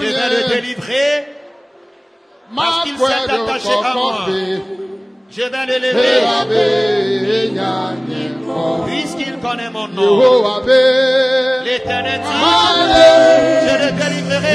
Je vais le délivrer parce qu'il s'est attaché à moi. Je vais l'élever puisqu'il connaît mon nom. L'éternel dit, je le délivrerai.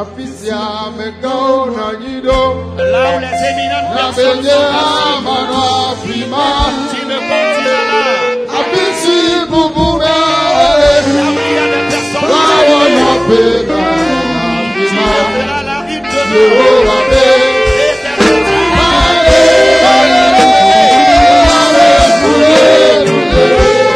afisia mekao na la na benye amano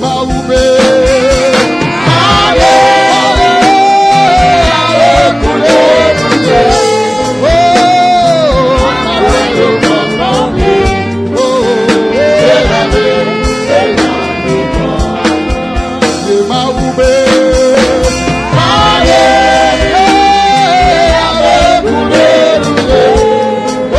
Maomé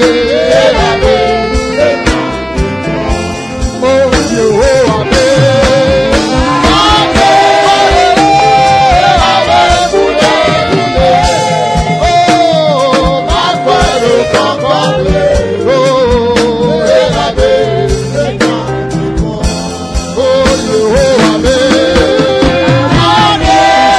Yeah.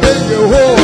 make a hole.